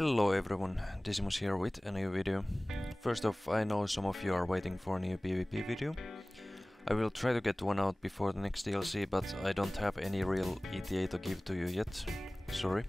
Hello everyone, Decimus here with a new video. First off, I know some of you are waiting for a new PvP video. I will try to get one out before the next DLC, but I don't have any real ETA to give to you yet. Sorry.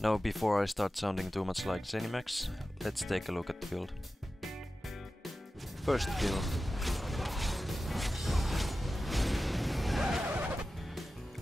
Now before I start sounding too much like Zenimax, let's take a look at the build. First kill.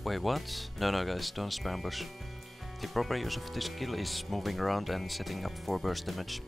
Wait, what? No, no guys, don't spam bush. The proper use of this skill is moving around and setting up for burst damage.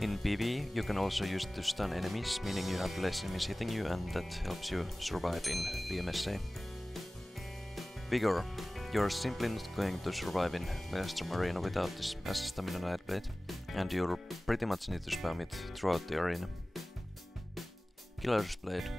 In PvE, you can also use to stun enemies, meaning you have less enemies hitting you and that helps you survive in vMSA. Vigor. You're simply not going to survive in Maelstrom Arena without this as a stamina Nightblade, and you pretty much need to spam it throughout the arena. Killer's Blade.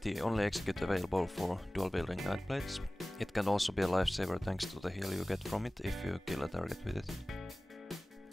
The only execute available for dual wielding Nightblades, it can also be a lifesaver thanks to the heal you get from it if you kill a target with it.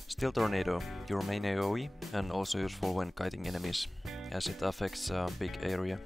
Steel Tornado, your main AoE and also useful when kiting enemies, as it affects a big area.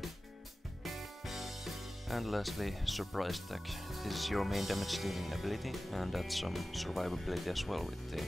And lastly, Surprise Attack. This is your main damage dealing ability and adds some survivability as well with the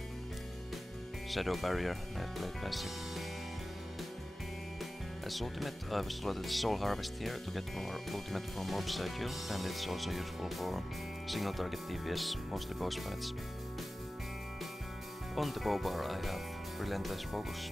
Shadow Barrier Nightblade passive. As ultimate, I've slotted Soul Harvest here to get more ultimate from Mob Cycle, and it's also useful for single target DPS, mostly boss fights. On the bow bar I have Relentless Focus.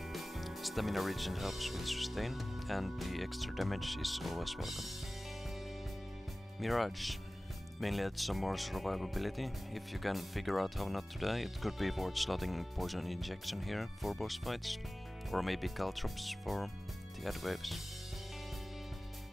Stamina regen helps with sustain, and the extra damage is always welcome. Mirage. Mainly adds some more survivability. If you can figure out how not to die, it could be worth slotting Poison Injection here for boss fights, or maybe Caltrops for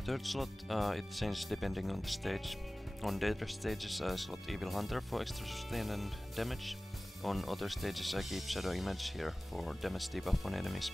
Third slot, uh, it changes depending on the stage. On later stages I slot Evil Hunter for extra sustain and damage. On other stages I keep Shadow Image here for damage debuff on enemies.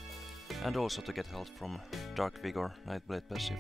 And also to get health from Dark Vigor Nightblade passive.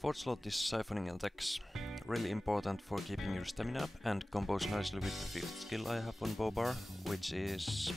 Fourth slot is siphoning attacks. Really important for keeping your stamina up and combos nicely with the fifth skill I have on bow bar, which is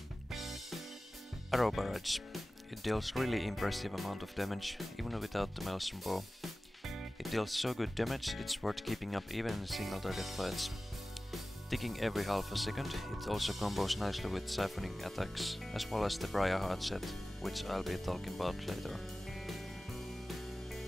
Arrow Barrage. It deals really impressive amount of damage, even without the Maelstrom bow. It deals so good damage, it's worth keeping up even in single target fights. Ticking every half a second, it also combos nicely with siphoning attacks, as well as the Briarheart set, which I'll be talking about later.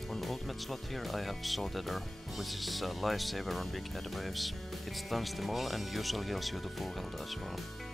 On ultimate slot here I have Soul Tether, which is a lifesaver on big head waves. It stuns them all and usually heals you to full health as well.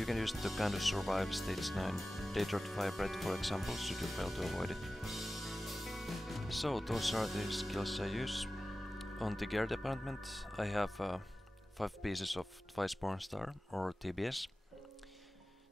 You can use to kind of survive stage 9 Daedroth Fire Breath for example, should you fail to avoid it. So those are the skills I use. On the gear department I have uh, 5 pieces of Twiceborn Star, or TBS.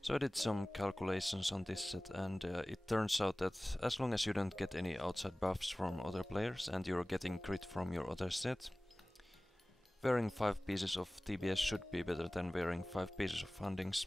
So I did some calculations on this set and uh, it turns out that as long as you don't get any outside buffs from other players and you're getting crit from your other set, wearing 5 pieces of TBS should be better than wearing 5 pieces of Hundings.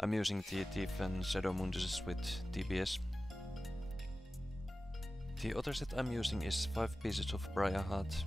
I'm using the Thief and Shadow Munduses with TBS. The other set I'm using is 5 pieces of Briarheart.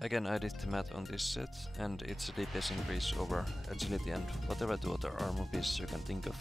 Again I did the math on this set and it's a DPS increase over agility and whatever two other armor pieces you can think of.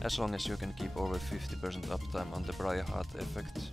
As long as you can keep over 50% uptime on the Briarheart effect,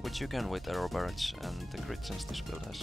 which you can with Arrow Barrage and the crit chance this build has.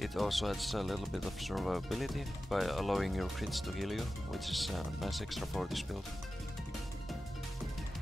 It also adds a little bit of survivability by allowing your crits to heal you, which is a nice extra for this build.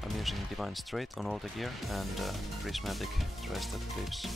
I'm using Divines trait on all the gear and uh, Prismatic Tri-Stat Glyphs.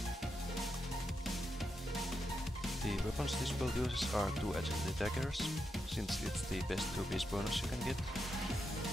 The weapons this build uses are two agility daggers, since it's the best 2-piece bonus you can get.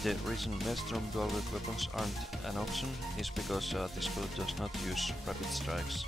The reason Maelstrom dual weapons aren't an option is because uh, this build does not use rapid strikes,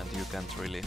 and you can't really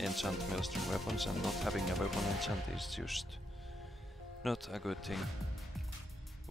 enchant Maelstrom weapons and not having a weapon enchant is just not a good thing.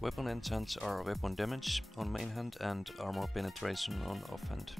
Weapon enchants are weapon damage on main hand and armor penetration on offhand.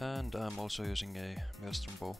And I'm also using a Maelstrom bow.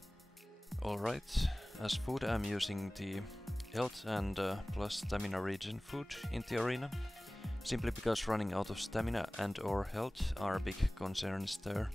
Alright, as food I'm using the health and uh, plus stamina regen food in the arena, simply because running out of stamina and or health are big concerns there.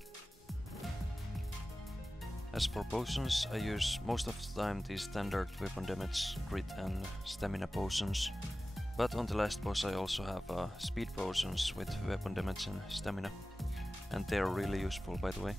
As for potions, I use most of the time the standard weapon damage, crit and stamina potions. But on the last boss I also have uh, speed potions with weapon damage and stamina. And they are really useful by the way.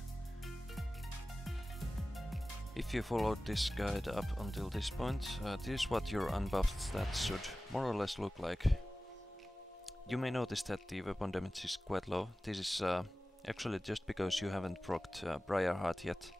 If you followed this guide up until this point, uh, this is what your unbuffed stats should more or less look like. You may notice that the weapon damage is quite low. This is uh, actually just because you haven't procced uh, Briarheart yet.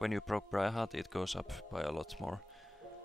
When you proc Briarheart it goes up by a lot more.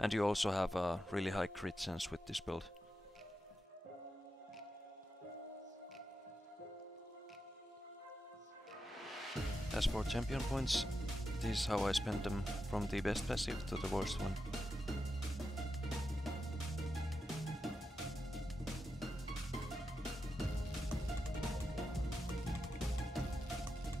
And you also have a really high crit chance with this build. As for champion points, this is how I spend them from the best passive to the worst one.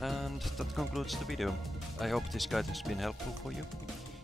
And that concludes the video. I hope this guide has been helpful for you.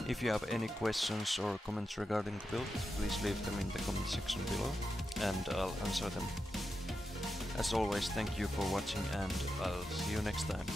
If you have any questions or comments regarding the build, please leave them in the comment section below and I'll answer them. As always, thank you for watching and I'll see you next time.